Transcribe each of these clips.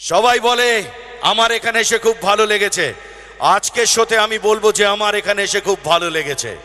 সবাই বলে, আমার এখানে এসে খুব ভালো লেগেছে। আজকের শোতে আমি বলব যে, আমার এখানে এসে খুব ভালো লেগেছে।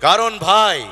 কারণ ভাই,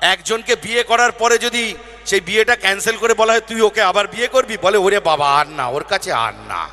একজনকে বিয়ে করার পরে যদি সেই বিয়েটা ক্যান্সেল করে বলা হয়, তুই ওকে আবার বিয়ে করবি? বলে, ওরে বাবা, আর না, ওর কাছে আর না।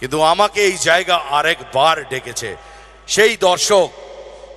কিন্তু আমাকে এই জায়গা আরেকবার ডেকেছে। সেই দর্শক,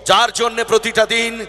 যার জন্যে প্রতিটা দিন,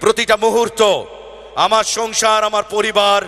প্রতিটা মুহূর্ত, আমার সংসার, আমার পরিবার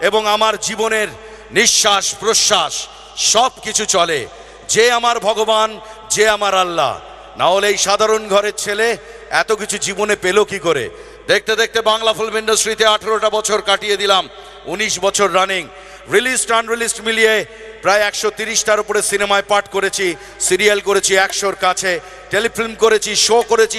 এবং আমার জীবনের নিঃশ্বাস প্রশ্বাস সব কিছু চলে। যে আমার ভগবান, যে আমার আল্লাহ। না হলে এই সাধারণ ঘরের ছেলে এত কিছু জীবনে পেল কি করে? দেখতে দেখতে বাংলা ফিল্ম ইন্ডাস্ট্রিতে আঠেরোটা বছর কাটিয়ে দিলাম, উনিশ বছর রানিং রিলিজড আনরিলিজড মিলিয়ে প্রায় একশো তিরিশটার উপরে সিনেমায় পাঠ করেছি, সিরিয়াল করেছি একশোর কাছে, টেলিফিল্ম করেছি, শো করেছি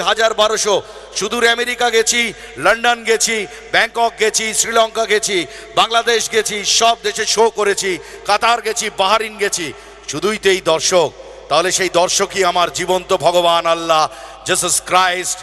হাজার বারোশো। সুদূর আমেরিকা গেছি, লন্ডন গেছি, ব্যাংকক গেছি, শ্রীলঙ্কা গেছি, বাংলাদেশ গেছি, সব দেশে শো করেছি, কাতার গেছি, বাহারিন গেছি। শুধুই তো এই দর্শক। তাহলে সেই দর্শকই আমার জীবন্ত ভগবান আল্লাহ জেসাস ক্রাইস্ট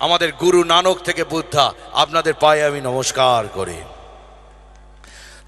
আমাদের গুরু নানক থেকে বুদ্ধা। আপনাদের পায়ে আমি নমস্কার করি।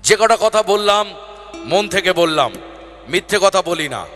যে কটা কথা বললাম মন থেকে বললাম, মিথ্যে কথা বলি না।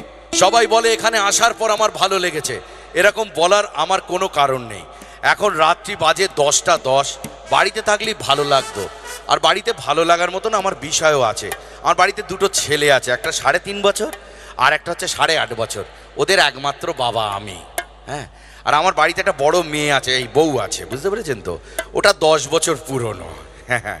সবাই বলে, এখানে আসার পর আমার ভালো লেগেছে। এরকম বলার আমার কোনো কারণ নেই। এখন রাত্রি বাজে দশটা দশ, বাড়িতে থাকলেই ভালো লাগতো। আর বাড়িতে ভালো লাগার মতন আমার বিষয়ও আছে। আমার বাড়িতে দুটো ছেলে আছে, একটা সাড়ে তিন বছর, আর একটা হচ্ছে সাড়ে আট বছর। ওদের একমাত্র বাবা আমি। হ্যাঁ? আর আমার বাড়িতে একটা বড় মেয়ে আছে, এই বউ আছে, বুঝতে পেরেছেন তো? ওটা দশ বছর পুরনো। হ্যাঁ হ্যাঁ।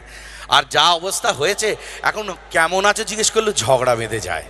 আর যা অবস্থা হয়েছে, এখন কেমন আছে জিজ্ঞেস করলে ঝগড়া বেঁধে যায়।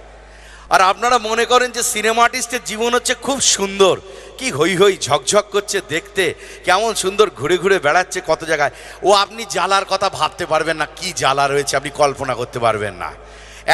আর আপনারা মনে করেন যে সিনেমা আর্টিস্টের জীবন হচ্ছে খুব সুন্দর। কি হই হই ঝকঝক করছে দেখতে, কেমন সুন্দর ঘুরে ঘুরে বেড়াচ্ছে কত জায়গায়। ও আপনি জ্বালার কথা ভাবতে পারবেন না, কি জ্বালা রয়েছে আপনি কল্পনা করতে পারবেন না।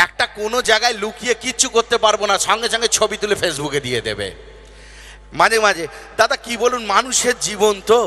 একটা কোনো জায়গায় লুকিয়ে কিচ্ছু করতে পারব না, সঙ্গে সঙ্গে ছবি তুলে ফেসবুকে দিয়ে দেবে। মাঝে মাঝে, দাদা কি বলুন, মানুষের জীবন তো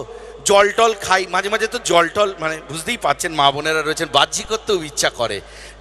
জল টল খাই, মাঝে মাঝে তো জল টল মানে বুঝতেই পারছেন, মা বোনেরা রয়েছেন বাহ্যিক করতেও ইচ্ছা করে।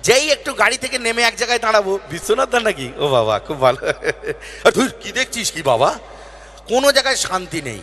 যেই একটু গাড়ি থেকে নেমে এক জায়গায় দাঁড়াবো, বিশ্বনাথ দা নাকি? ও বাবা, খুব ভালো। তুই কি দেখছিস কি বাবা? কোনো জায়গায় শান্তি নেই।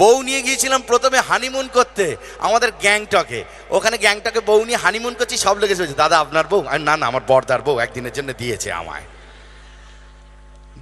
বউ নিয়ে গিয়েছিলাম প্রথমে হানিমুন করতে, আমাদের গ্যাংটকে। ওখানে গ্যাংটকে বউ নিয়ে হানিমুন করছি, সব লেগেছে দাদা, আপনার বউ? আর, না না, আমার বর্দার বউ, একদিনের জন্য দিয়েছে আমায়।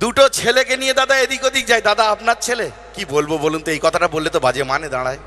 দুটো ছেলেকে নিয়ে দাদা এদিক ওদিক যায়। দাদা, আপনার ছেলে? কি বলব বলুন তো, এই কথাটা বললে তো বাজে মানে দাঁড়ায়।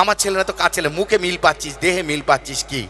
আমার ছেলেরা তো কার ছেলে মুখে মিল পাচ্ছিস, দেহে মিল পাচ্ছিস কি?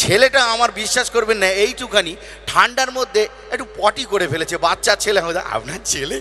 ছেলেটা আমার বিশ্বাস করবেন না, এইটুখানি ঠান্ডার মধ্যে একটু পটি করে ফেলেছে, বাচ্চা ছেলে আপনার ছেলে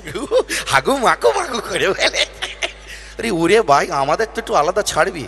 হাগু মাকু মাকু করে ফেলে। আরে উরে ভাই, আমাদের তো একটু আলাদা ছাড়বি।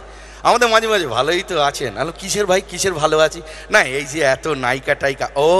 আমাদের মাঝে মাঝে ভালোই তো আছেন আলো কিসের ভাই, কিসের ভালো আছি না, এই যে এত নায়িকা টাইকা, ও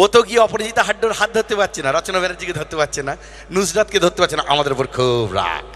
ও তো গিয়ে অপরাজিতা হাড্ডোর হাত ধরতে পারছে না, রচনা ব্যানার্জিকে ধরতে পারছে না, নুসরাতকে ধরতে পারছে না, আমাদের উপর খুব রাগ।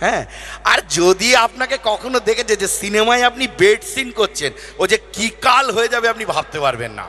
হ্যাঁ? আর যদি আপনাকে কখনো দেখেছে যে সিনেমায় আপনি বেড সিন করছেন, ও যে কি কাল হয়ে যাবে আপনি ভাবতে পারবেন না।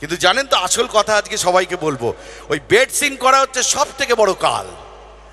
কিন্তু জানেন তো আসল কথা আজকে সবাইকে বলব, ওই বেড সিন করা হচ্ছে সব থেকে বড় কাল।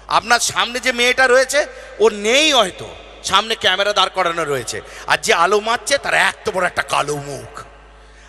আপনার সামনে যে মেয়েটা রয়েছে, ও নেই হয়তো, সামনে ক্যামেরা দাঁড় করানো রয়েছে। আর যে আলো মারছে, তার এত বড় একটা কালো মুখ।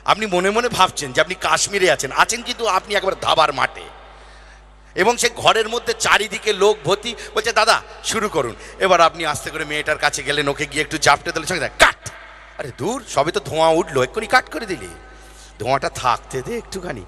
আপনি মনে মনে ভাবছেন যে আপনি কাশ্মীরে আছেন আছেন কিন্তু আপনি একবার ধাবার মাঠে। এবং সে ঘরের মধ্যে চারিদিকে লোক ভর্তি বলছে, দাদা, শুরু করুন। এবার আপনি আস্তে করে মেয়েটার কাছে গেলেন, ওকে গিয়ে একটু জাপটে দিলেন, সঙ্গে কাট! আরে দূর সবে তো ধোঁয়া উঠল, এক্ষুনি কাট করে দিলি। ধোঁয়াটা থাকতে দে একটুখানি।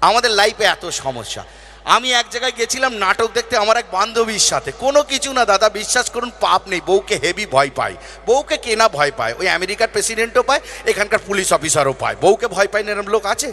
আমাদের লাইফে এত সমস্যা। আমি এক জায়গায় গেছিলাম, নাটক দেখতে আমার এক বান্ধবীর সাথে। কোনো কিছু না, দাদা, বিশ্বাস করুন, পাপ নেই। বউকে হেভি ভয় পায়। বউকে কেনা ভয় পায়। ওই আমেরিকার প্রেসিডেন্টও পায়, এখানকার পুলিশ অফিসারও পায়। বউকে ভয় পায় না এরম লোক আছে?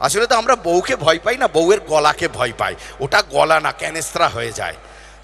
আসলে তো আমরা বউকে ভয় পাই না, বউয়ের গলাকে ভয় পাই। ওটা গলা না, ক্যানেস্ত্রা হয়ে যায়।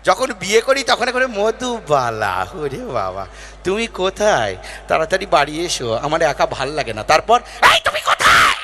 যখন বিয়ে করি তখন করে মধুবালা, ওরে বাবা, তুমি কোথায়? তাড়াতাড়ি বাড়ি এসো, আমার একা ভালো লাগে না। তারপর তুমি কোথায়?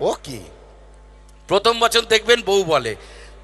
ও কি? প্রথম বছর দেখবেন বউ বলে।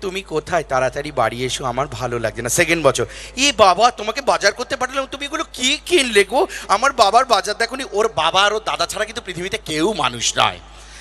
তুমি কোথায়? তাড়াতাড়ি বাড়ি এসো, আমার ভালো লাগছে না। সেকেন্ড বছর। ই বাবা, তোমাকে বাজার করতে পাঠালাম, তুমি এগুলো কি কিনলে গো? আমার বাবার বাজার দেখুনি ওর বাবা আর ওর দাদা ছাড়া কিন্তু পৃথিবীতে কেউ মানুষ নয়।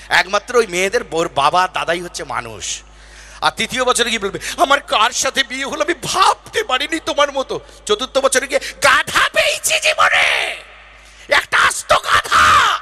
একমাত্র ওই মেয়েদের ওর বাবা দাদাই হচ্ছে মানুষ। আর তৃতীয় বছরে কি বলবে, আমার কার সাথে বিয়ে হলো? আমি ভাবতে পারিনি তোমার মতো। চতুর্থ বছরে গিয়ে, গাধা পেয়েছি জীবনে! একটা আস্ত গাধা!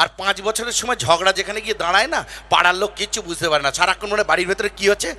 আর পাঁচ বছরের সময় ঝগড়া যেখানে গিয়ে দাঁড়ায় না, পাড়ার লোক কিচ্ছু বুঝতে পারে না। সারাক্ষণ মনে বাড়ির ভেতরে কি হচ্ছে?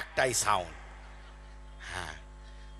একটাই সাউন্ড হ্যাঁ।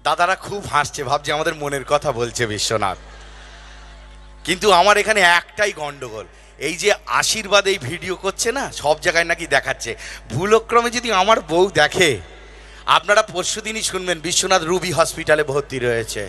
দাদারা খুব হাসছে, ভাবছে আমাদের মনের কথা বলছে বিশ্বনাথ। কিন্তু আমার এখানে একটাই গন্ডগোল। এই যে আশীর্বাদ এই ভিডিও করছে না, সব জায়গায় নাকি দেখাচ্ছে। ভুলক্রমে যদি আমার বউ দেখে, আপনারা পরশু দিনই শুনবেন বিশ্বনাথ রুবি হসপিটালে ভর্তি রয়েছে।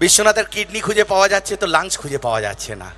বিশ্বনাথের কিডনি খুঁজে পাওয়া যাচ্ছে তো লাংস খুঁজে পাওয়া যাচ্ছে না।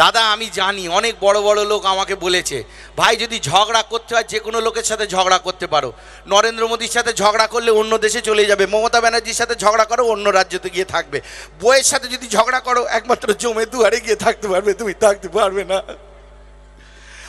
দাদা, আমি জানি, অনেক বড় বড় লোক আমাকে বলেছে, ভাই, যদি ঝগড়া করতে হয়, যে কোনো লোকের সাথে ঝগড়া করতে পারো। নরেন্দ্র মোদীর সাথে ঝগড়া করলে অন্য দেশে চলে যাবে, মমতা ব্যানার্জির সাথে ঝগড়া করো, অন্য রাজ্যতে গিয়ে থাকবে। বইয়ের সাথে যদি ঝগড়া করো, একমাত্র জমে দুয়ারে গিয়ে থাকতে পারবে, তুমি থাকতে পারবে না।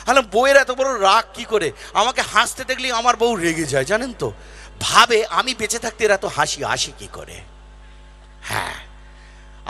হ্যালো বউয়ের এত বড় রাগ কি করে? আমাকে হাসতে দেখলেই আমার বউ রেগে যায়, জানেন তো? ভাবে, আমি বেঁচে থাকতে এর এত হাসি, আসে কি করে? হ্যাঁ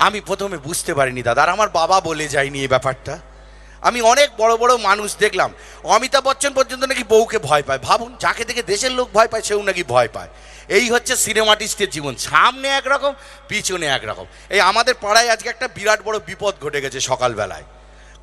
আমি প্রথমে বুঝতে পারিনি দাদা, আর আমার বাবা বলে যায়নি এই ব্যাপারটা। আমি অনেক বড় বড় মানুষ দেখলাম, অমিতাভ বচ্চন পর্যন্ত নাকি বউকে ভয় পায়। ভাবুন, যাকে দেখে দেশের লোক ভয় পায়, সেও নাকি ভয় পায়। এই হচ্ছে সিনেমাটিস্টের জীবন, সামনে একরকম, পিছনে একরকম। এই আমাদের পাড়ায় আজকে একটা বিরাট বড় বিপদ ঘটে গেছে সকালবেলায়।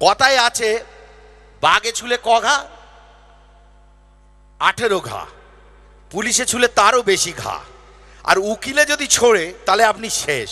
কথায় আছে বাঘে ছুলে কঘা আঠেরো ঘা। পুলিশে ছুলে তারও বেশি ঘা। আর উকিলে যদি ছোড়ে, তাহলে আপনি শেষ।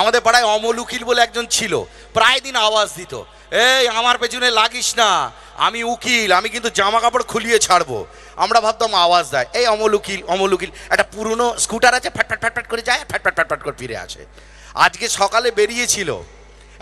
আমাদের পাড়ায় অমল উকিল বলে একজন ছিল, প্রায় দিন আওয়াজ দিত, এই, আমার পেছনে লাগিস না, আমি উকিল, আমি কিন্তু জামা কাপড় খুলিয়ে ছাড়বো। আমরা ভাবতাম আওয়াজ দেয়, এই, অমল উকিল অমল উকিল। একটা পুরনো স্কুটার আছে, ফ্যাট ফ্যাট করে যায় ফ্যাট ফ্যাট করে ফিরে আসে। আজকে সকালে বেরিয়েছিল,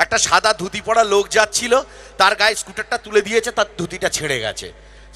একটা সাদা ধুতি পরা লোক যাচ্ছিল, তার গায়ে স্কুটারটা তুলে দিয়েছে, তার ধুতিটা ছেড়ে গেছে।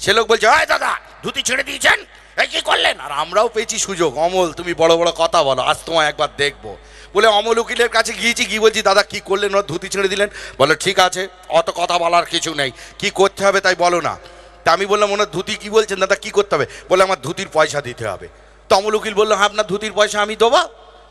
সে লোক বলছে, এই, দাদা, ধুতি ছেড়ে দিয়েছেন? কি করলেন? আর আমরাও পেয়েছি সুযোগ। অমল, তুমি বড় বড় কথা বলো, আজ তোমায় একবার দেখব। বলে অমল উকিলের কাছে গিয়েছি, গিয়ে বলছি, দাদা, কি করলেন? ওর ধুতি ছেড়ে দিলেন। বলে, ঠিক আছে, অত কথা বলার কিছু নেই। কি করতে হবে তাই বলো না। তা আমি বললাম, ওনার ধুতি কি বলছেন? দাদা, কি করতে হবে? বলে, আমার ধুতির পয়সা দিতে হবে। তো অমল উকিল বলল হ্যাঁ আপনার ধুতির পয়সা আমি দেবো।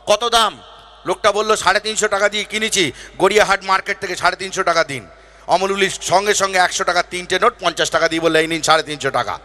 কত দাম? লোকটা বলল, সাড়ে তিনশো টাকা দিয়ে কিনেছি। গড়িয়াহাট মার্কেট থেকে সাড়ে তিনশো টাকা দিন। অমলুলির সঙ্গে সঙ্গে একশো টাকা, তিনটে নোট পঞ্চাশ টাকা দিয়ে বললে, এই নিন সাড়ে তিনশো টাকা।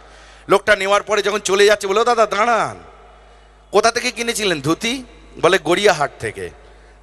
লোকটা নেওয়ার পরে যখন চলে যাচ্ছে, বলো দাদা, দাঁড়ান। কোথা থেকে কিনেছিলেন? ধুতি? বলে, গড়িয়াহাট থেকে।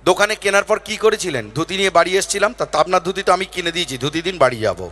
দোকানে কেনার পর কি করেছিলেন? ধুতি নিয়ে বাড়ি এসেছিলাম, তা আপনার ধুতি তো আমি কিনে দিয়েছি, ধুতি দিন বাড়ি যাব।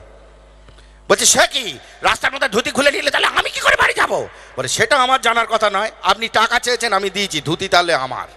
বলছে, সে কি? রাস্তার মধ্যে ধুতি খুলে নিলে তাহলে আমি কি করে বাড়ি যাব? বলে, সেটা আমার জানার কথা নয়, আপনি টাকা চেয়েছেন, আমি দিয়েছি, ধুতি তাহলে আমার।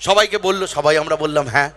সবাইকে বলল, সবাই আমরা বললাম হ্যাঁ।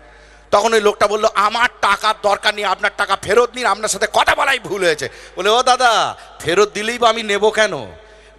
তখন ওই লোকটা বলল, আমার টাকার দরকার নেই, আপনার টাকা ফেরত নিন, আপনার সাথে কথা বলাই ভুল হয়েছে। বলে, ও দাদা, ফেরত দিলেই বা আমি নেব কেন?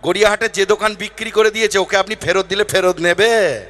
গড়িয়াহাটে যে দোকান বিক্রি করে দিয়েছে, ওকে আপনি ফেরত দিলে ফেরত নেবে?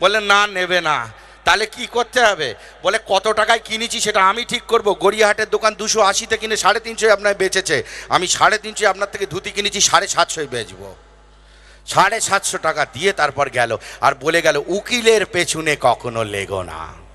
বলে না, নেবে না। তাহলে কি করতে হবে? বলে, কত টাকায় কিনেছি সেটা আমি ঠিক করব। গড়িয়াহাটের দোকান দুশো আশিতে কিনে সাড়ে তিনশোয় আপনার বেচেছে। আমি সাড়ে তিনশোয় আপনার থেকে ধুতি কিনেছি, সাড়ে সাতশোয় বেচবো। সাড়ে সাতশো টাকা দিয়ে তারপর গেল। আর বলে গেল, উকিলের পেছনে কখনো লেগো না।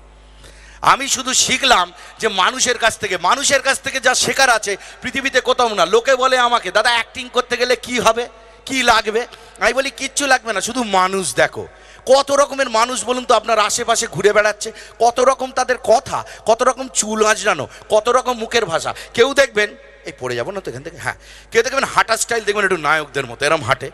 আমি শুধু শিখলাম যে মানুষের কাছ থেকে, মানুষের কাছ থেকে যা শেখার আছে পৃথিবীতে কোথাও না। লোকে বলে আমাকে, দাদা অ্যাক্টিং করতে গেলে কি হবে? কি লাগবে? আমি বলি, কিচ্ছু লাগবে না, শুধু মানুষ দেখো। কত রকমের মানুষ বলুন তো আপনার আশেপাশে ঘুরে বেড়াচ্ছে, কত রকম তাদের কথা, কত রকম চুল আঁচড়ানো, কত রকম মুখের ভাষা। কেউ দেখবেন, এই পড়ে যাব না তো এখান থেকে হ্যাঁ কেউ দেখবেন হাঁটার স্টাইল দেখবেন একটু নায়কদের মতো, এরম হাঁটে।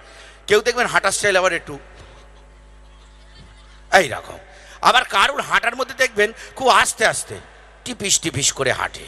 কেউ দেখবেন হাঁটার স্টাইল আবার একটু এইরকম আবার কারুর হাঁটার মধ্যে দেখবেন খুব আস্তে আস্তে টিপিস টিপিস করে হাঁটে।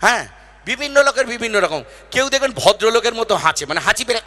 হ্যাঁ? বিভিন্ন লোকের বিভিন্ন রকম। কেউ দেখবেন ভদ্রলোকের মতো হাঁচে মানে হাঁচি পেরে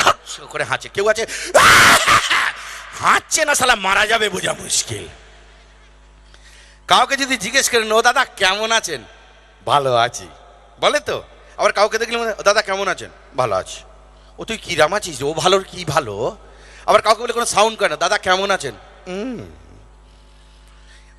করে হাঁচে। কেউ আছে হাঁচছে না সালা মারা যাবে বোঝা মুশকিল। কাউকে যদি জিজ্ঞেস করেন ও দাদা কেমন আছেন? ভালো আছি। বলে তো? আবার কাউকে দেখলে মনে "ও দাদা কেমন আছেন? ভালো আছি। ও তুই কিরাম আছিস? ও ভালোর কি ভালো? আবার কাউকে বলে কোনো সাউন্ড করে না দাদা কেমন আছেন? "হুম,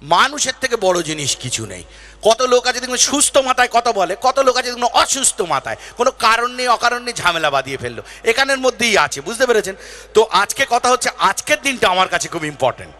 মানুষের থেকে বড় জিনিস কিছু নেই। কত লোক আছে দেখবেন সুস্থ মাথায় কত বলে, কত লোক আছে দেখবেন অসুস্থ মাথায়। কোনো কারণ নেই, অকারণ নেই, ঝামেলা বাঁধিয়ে ফেলল। এখানের মধ্যেই আছে, বুঝতে পেরেছেন? তো আজকে কথা হচ্ছে, আজকের দিনটা আমার কাছে খুব ইম্পর্টেন্ট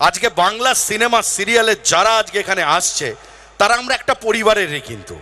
আজকে বাংলা সিনেমা সিরিয়ালে যারা আজকে এখানে আসছে, তারা আমরা একটা পরিবারেরই কিন্তু।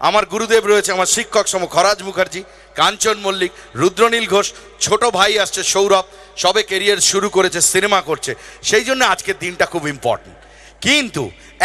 আমার গুরুদেব রয়েছে, আমার শিক্ষক সম খরাজ মুখার্জি, কাঞ্চন মল্লিক, রুদ্রনীল ঘোষ, ছোট ভাই আসছে সৌরভ, সবে কেরিয়ার শুরু করেছে, সিনেমা করছে। সেই জন্য আজকের দিনটা খুব ইম্পর্টেন্ট কিন্তু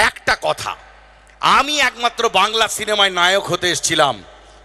একটা কথা, আমি একমাত্র বাংলা সিনেমায় নায়ক হতে এসেছিলাম,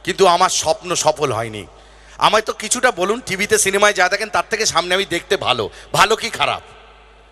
কিন্তু আমার স্বপ্ন সফল হয়নি। আমায় তো কিছুটা বলুন, টিভিতে সিনেমায় যা দেখেন তার থেকে সামনে আমি দেখতে ভালো। ভালো কি খারাপ?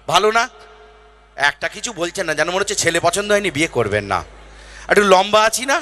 ভালো না? একটা কিছু বলছেন না, যেন মনে হচ্ছে ছেলে পছন্দ হয়নি, বিয়ে করবেন না। একটু লম্বা আছি না?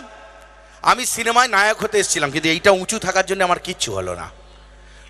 আমি সিনেমায় নায়ক হতে এসেছিলাম, কিন্তু এইটা উঁচু থাকার জন্য আমার কিচ্ছু হলো না।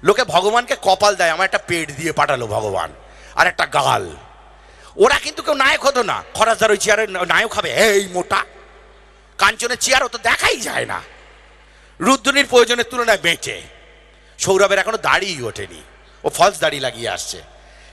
লোকে ভগবানকে কপাল দেয় আমার একটা পেট দিয়ে পাঠালো ভগবান, আর একটা গাল। ওরা কিন্তু কেউ নায়ক হতো না। খরাজদার ওই চেয়ারে নায়ক হবে। এই মোটা। কাঞ্চনের চেয়ার তো দেখাই যায় না। রুদ্রনীর প্রয়োজনের তুলনায় বেঁচে। সৌরভের এখনও দাড়িই ওঠেনি। ও ফলস দাড়ি লাগিয়ে আসছে।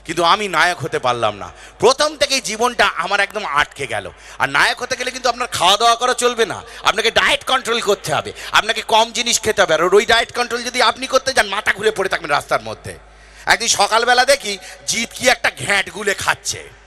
কিন্তু আমি নায়ক হতে পারলাম না। প্রথম থেকেই জীবনটা আমার একদম আটকে গেল। আর নায়ক হতে গেলে কিন্তু আপনার খাওয়া দাওয়া করা চলবে না। আপনাকে ডায়েট কন্ট্রোল করতে হবে। আপনাকে কম জিনিস খেতে হবে। আর ওই ডায়েট কন্ট্রোল যদি আপনি করতে যান, মাথা ঘুরে পড়ে থাকবেন রাস্তার মধ্যে। একদিন সকালবেলা দেখি জিত কি একটা ঘ্যাঁট গুলে খাচ্ছে।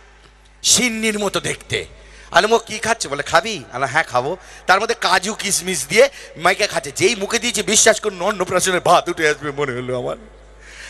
সিন্নির মতো দেখতে। আরে মো কী খাচ্ছে? বলে, খাবি? আলা হ্যাঁ খাব। তার মধ্যে কাজু কিশমিশ দিয়ে মাইকে খাচ্ছে। যেই মুখে দিয়েছে, বিশ্বাস করুন, অন্নপ্রাশনের ভাত উঠে আসবে মনে হলো আমার।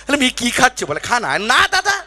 আলম কি খাচ্ছে? বলে, খা না। না, দাদা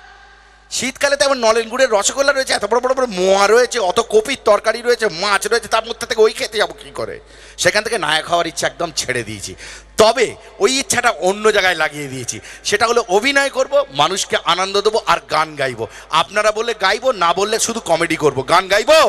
শীতকালে তো এমন নলেন গুড়ের রসগোল্লা রয়েছে, এত বড় বড় বড় মোয়া রয়েছে, অত কপির তরকারি রয়েছে, মাছ রয়েছে, তার মধ্যে থেকে ওই খেতে যাব কী করে? সেখান থেকে নায়ক খাওয়ার ইচ্ছা একদম ছেড়ে দিয়েছি। তবে ওই ইচ্ছাটা অন্য জায়গায় লাগিয়ে দিয়েছি। সেটা হলো অভিনয় করব, মানুষকে আনন্দ দেবো আর গান গাইব। আপনারা বললে গাইবো, না বললে শুধু কমেডি করব। গান গাইবো?